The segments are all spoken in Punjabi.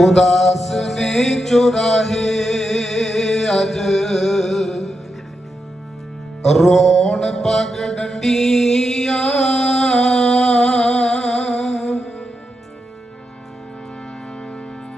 ਉਦਾਸ ਨੇ ਚੁਰਾਹੇ ਅਜ। ਰੋਣ ਪਗ ਡੰਡੀਆਂ।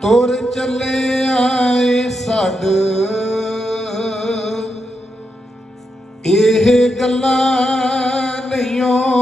ਤੁਰ ਚੱਲੇ ਆਏ ਛੱਡ ਇਹ ਗੱਲਾਂ ਨਹੀਂਓ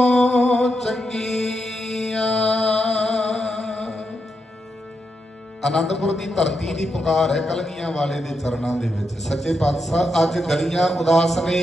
ਆਨੰਦਪੁਰ ਦੀ ਧਰਤੀ ਦੀ ਪੁਕਾਰ ਹੈ ਕਲਗੀਆਂ ਵਾਲੇ ਦੇ ਚਰਨਾਂ ਦੇ ਵਿੱਚ। ਸੱਚੇ ਪਾਤਸ਼ਾਹ, ਅੱਜ ਗਲੀਆਂ ਉਦਾਸ ਨੇ,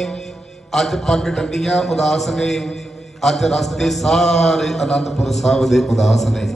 ਅੱਜ ਪੱਗ ਡੰਡੀਆਂ ਉਦਾਸ ਨੇ, ਅੱਜ ਰਸਤੇ ਸਾਰੇ ਆਨੰਦਪੁਰ ਸਾਹਿਬ ਦੇ ਉਦਾਸ ਨੇ।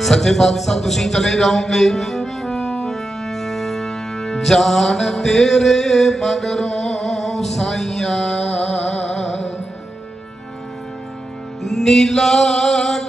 ਸੱਚੇ ਪਾਤਸ਼ਾਹ, ਤੁਸੀਂ ਚਲੇ ਜਾਓਗੇ। ਜਾਨ ਤੇਰੇ ਮਗਰੋਂ ਸਾਈਆਂ। ਨੀਲਾ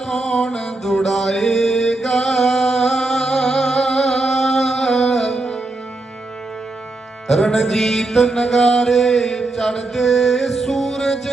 ਕੌਣ ਦੁੜਾਏਗਾ ਰਣਜੀਤ ਨਗਾਰੇ ਚੜਦੇ ਸੂਰਜ।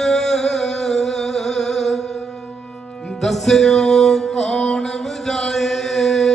ਦੱਸਿਓ ਕੌਣ ਵਜਾਏਗਾ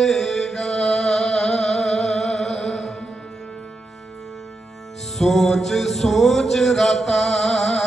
ਸੋਚ ਸੋਚ ਰਾਤਾਂ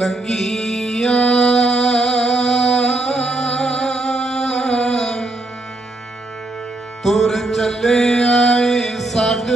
ਲੰਗੀਆਂ। ਤੁਰ ਚੱਲੇ ਆਏ ਛੱਡ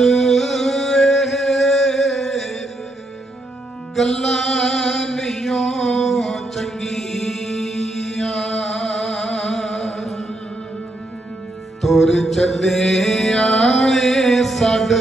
ਗੱਲਾਂ ਨਹੀਂਓ ਚੰਗੀਆਂ। ਤੁਰ ਚੱਲੇ ਆਏ ਛੱਡ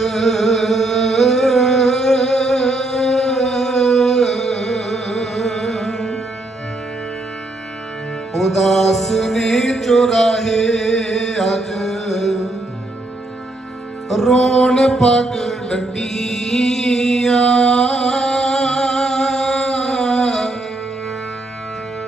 ਰੋਣ ਪਗ ਡੰਡੀਆਂ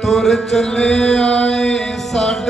ਤੁਰ ਚੱਲੇ ਆਏ ਛੱਡ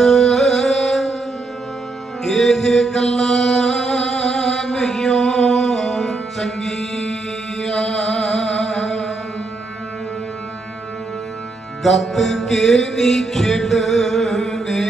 ਇਹ ਗੱਲਾਂ ਨਹੀਂਓ ਚੰਗੀਆਂ। ਗੱਤ ਕੇ ਨਹੀਂ ਖੇਡਨੇ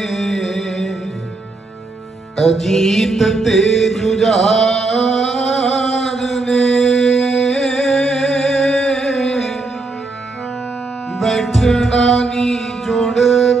ਅਜੀਤ ਤੇ ਜੁਝਾਰ ਨੇ ਬੈਠਣਾ ਨਹੀਂ ਜੁੜ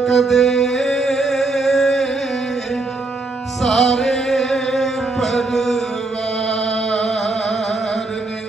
ਕਦੇ। ਸਾਰੇ ਪਰਿਵਾਰ ਨੇ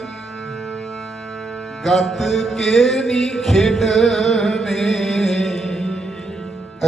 ਗੱਤ ਕੇ ਨਹੀਂ ਖੇਡਨੇ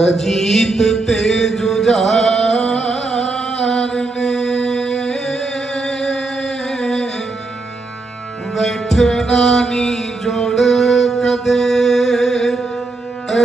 ਅਜੀਤ ਤੇ ਜੁਝਾਰ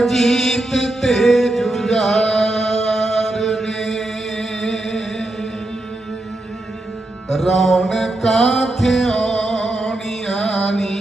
ਜੀਤ ਤੇ ਜੁਝਾਰ ਨੇ। ਰੌਣਕਾਂ ਥਿਉਣੀਆਂ ਨੀ।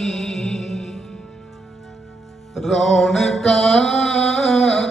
ਰੌਣਕਾਂ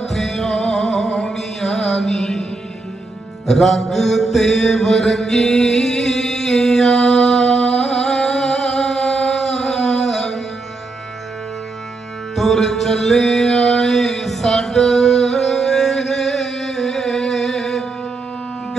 ਥਿਉਣੀਆਂ ਨੀ। ਰੰਗ ਤੇ ਵਰਗੀ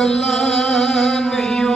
ਗੱਲਾਂ ਨਹੀਂਓ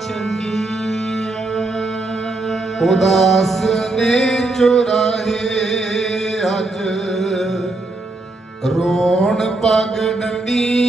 ਚੰਗੀਆਂ। ਉਦਾਸ ਨੇ ਚੁਰਾਹੇ ਅੱਜ। ਰੋਣ ਪਗ ਡੰਡੀਆਂ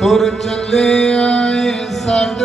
ਤੁਰ ਚੱਲੇ ਆਏ ਛੱਡ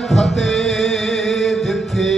ਫਤਿਹ ਜਿੱਥੇ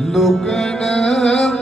ਲੁਕਣ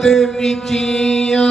ਤੇ ਮਿਚੀਆਂ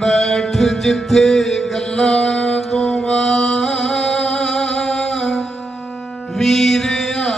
ਬੈਠ ਜਿੱਥੇ ਗੱਲਾਂ ਦੋਵਾਂ ਵੀਰਿਆਂ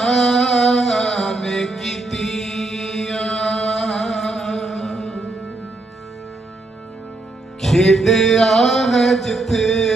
ਨੇ ਕੀਤੀਆਂ। ਖੇਡਿਆ ਹੈ ਜਿੱਥੇ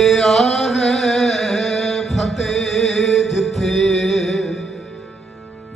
ਖੇਡਿਆ ਹੈ ਫਤਿਹ ਜਿੱਥੇ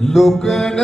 ਲੁਕਣ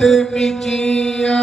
ਤੇ ਮਿਚੀਆਂ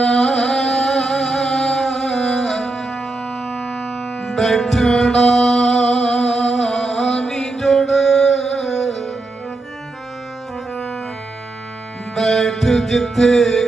ਬੈਠਣਾ ਨੀ ਜੁੜ। ਬੈਠ ਜਿੱਥੇ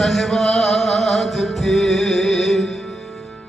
ਸਹਿਬਾ ਜਿੱਥੇ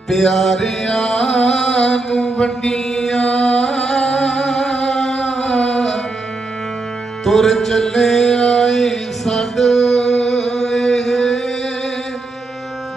ਪਿਆਰਿਆਂ ਨੂੰ ਵੰਡੀਆਂ। ਤੁਰ ਚੱਲੇ ਆਏ ਛੱਡ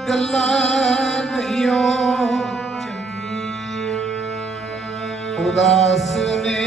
ਗੱਲਾਂ ਨਹੀਂ ਚੰਗੀਆਂ। ਉਦਾਸ